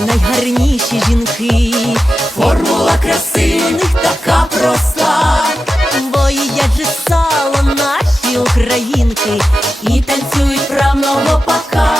найгарніші жінки. Формула краси у них така проста. Бо їдять же сало наші українки і танцюють правного пака.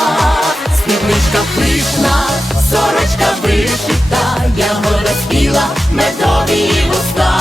Спідничка пишна, сорочка вишита, ягода спіла, медові вуста.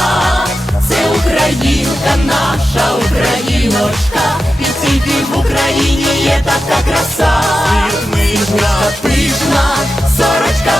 Це Українка, наша Україночка, і тільки в Україні є така краса.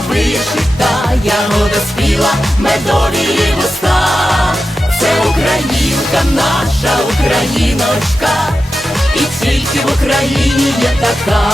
Вишита, ягода спіла, медові вуста. Це Українка, наша Україночка, і тільки в Україні є така.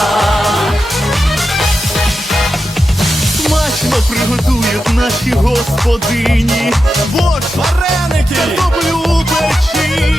Смачно приготують наші господині, борщ, вареники, картоплю у печі,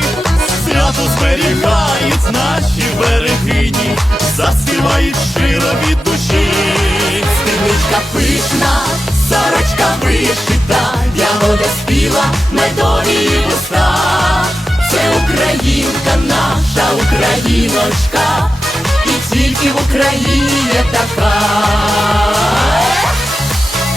свято зберігають наші берегині, заспівають душі. Спідничка пишна, сорочка вишита, ягода спіла, медові долі вуста. Це Українка, наша Україночка, і тільки в Україні така.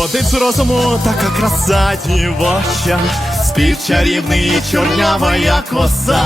Водить з розуму така краса дівоча, спів чарівний і чорнявая коса.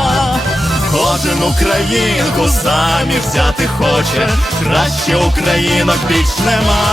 Кожен українку заміж взяти хоче, краще українок більш нема.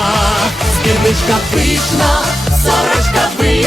Спідничка пишна, сорочка вишита,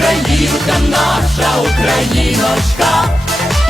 Українка, наша Україночка.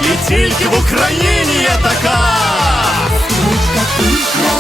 І тільки в Україні є така. Сорочка пишна,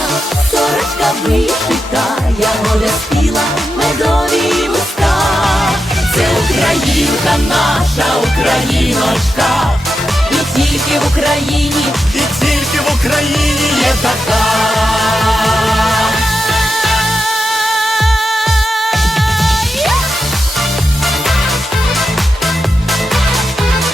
сорочка вишита, ягода спіла, медові вуста. Це Українка, наша Україночка,